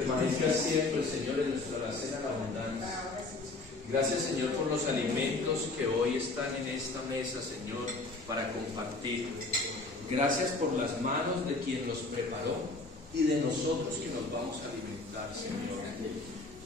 Permanezca siempre, Señor, en nuestra alacena la abundancia. Gracias, Señor, por los alimentos que hoy están en esta mesa, Señor, para compartir. Gracias por las manos de quien los preparó y de nosotros que nos vamos a alimentar, Señor.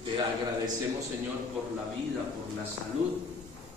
Te agradecemos, Señor, por la vida, por la salud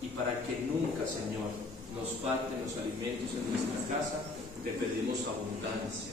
y para que nunca, Señor, nos falten los alimentos en nuestra casa, te pedimos abundancia.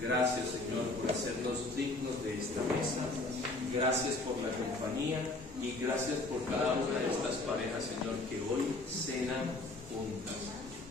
Gracias, Señor, por hacernos dignos de esta. Gracias por la compañía y gracias por cada una de estas parejas, Señor, que hoy cenan juntas.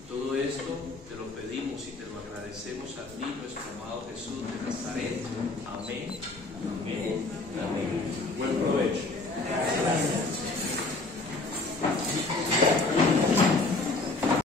Todo esto te lo pedimos y te lo agradecemos a ti, nuestro amado Jesús de Nazaret. Amén.